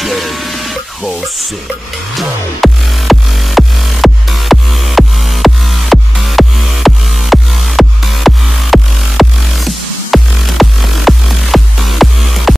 DJ Jose.